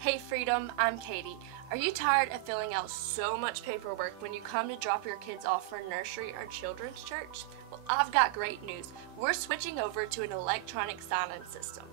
Hey Freedom, I'm Katie. Are you tired of filling out so much paperwork when you come to drop your kids off for nursery or children's church? Well, I've got great news. We're switching over to an electronic sign-in system.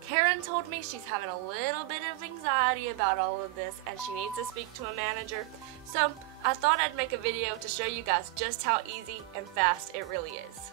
Karen told me she's having a little bit of anxiety about all of this and she needs to speak to a manager. So I thought I'd make a video to show you guys just how easy and fast it really is.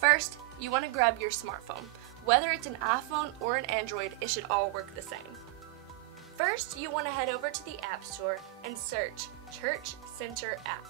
First, you want to grab your smartphone. Whether it's an iPhone or an Android, it should all work the same. First, you want to head over to the App Store and search Church Center app.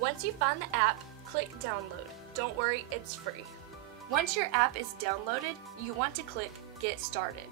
Once you find the app, click download. Don't worry, it's free. Once your app is downloaded, you want to click Get Started.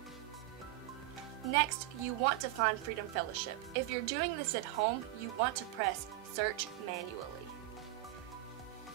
Next, you want to find Freedom Fellowship. If you're doing this at home, you want to press Search manually.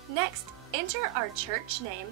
Next, enter our church name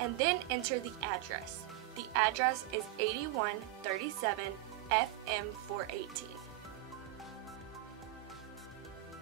and then enter the address. The address is 8137 FM 418.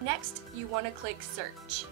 Next, you want to click Search.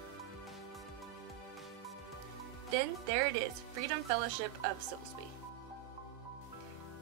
Then there it is, Freedom Fellowship of Silsbee.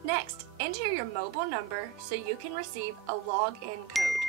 Next, enter your mobile number so you can receive a login code.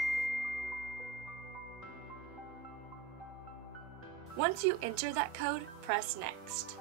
Once you enter that code, press Next.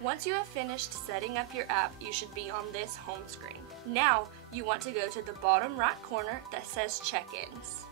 Once you have finished setting up your app, you should be on this home screen. Now, you want to go to the bottom right corner that says Check-ins.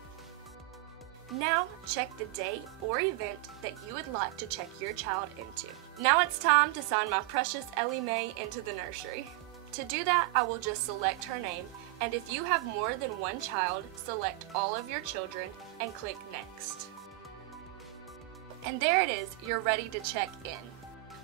Now, check the date or event that you would like to check your child into. Now it's time to sign my precious Ellie Mae into the nursery. To do that, I will just select her name, and if you have more than one child, select all of your children and click Next. And there it is, you're ready to check in.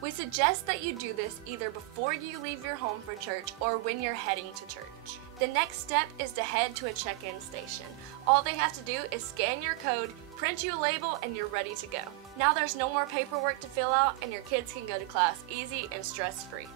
We suggest that you do this either before you leave your home for church or when you're heading to church. The next step is to head to a check-in station. All they have to do is scan your code, print you a label, and you're ready to go. Now there's no more paperwork to fill out and your kids can go to class easy and stress-free.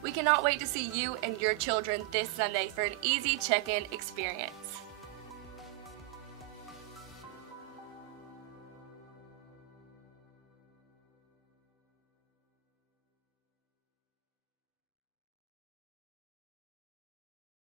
We cannot wait to see you and your children this Sunday for an easy check-in experience.